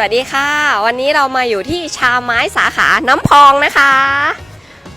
วัสดีค่ะ วันนี้เรามาอยู่ที่ชาไม้สาขาน้ำพองนะคะ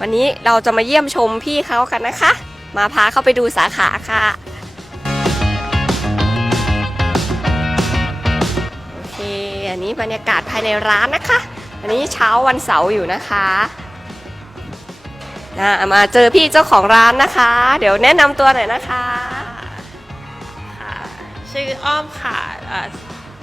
วันนี้เราจะมาเยี่ยมชมพี่เขากันนะคะ มาพาเข้าไปดูสาขาค่ะโอเคอันนี้บรรยากาศภายในร้านนะคะ อันนี้เช้าวันเสาร์อยู่นะคะนะมาเจอพี่เจ้าของร้านนะคะ เดี๋ยวแนะนำตัวหน่อยนะคะค่ะชื่ออ้อมค่ะเอ่อ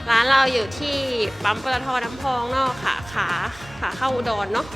ร้านเราอยู่ที่ปั๊มปตทน้ำพองนอกค่ะขาขาเข้าอุดรเนาะ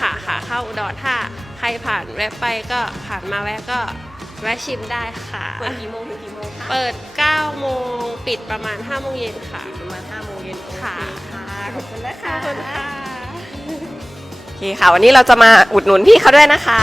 ค่ะขาเข้าอุดรถ้าใครผ่านแวะไปก็ผ่านมาแวะก็แวะชิมได้ค่ะ เปิดกี่โมงถึงกี่โมงคะเปิด 9 โมงปิดประมาณ 5 โมงเย็นค่ะ ประมาณ 5 โมงเย็นค่ะค่ะขอบคุณนะขคะอบคุณค่ะโอเคค่ะ วันนี้เราจะมาอุดหนุนพี่เขาด้วยนะคะ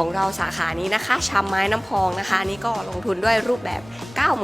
ของเราสาขานี้นะคะชามไม้น้ำพองนะคะนนี่ก็ลงทุนด้วยรูปแบบ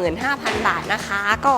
95,000 บาทนะคะ ก็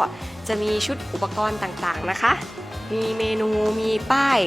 จะมีชุดอุปกรณ์ต่างๆนะคะ มีเมนูมีป้าย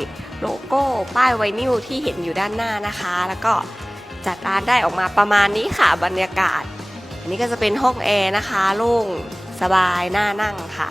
โลโก้ป้ายไวนิลที่เห็นอยู่ด้านหน้านะคะ แล้วก็จัดร้านได้ออกมาประมาณนี้ค่ะบรรยากาศ อันนี้ก็จะเป็นห้องแอร์นะคะ โล่งสบายน่านั่งค่ะ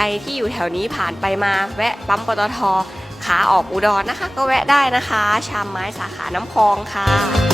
รที่อยู่แถวนี้ผ่านไปมา แวะปั๊มปตทขาออกอุดรนะคะ ก็แวะได้นะคะ ชามไม้สาขาน้ำพองค่ะ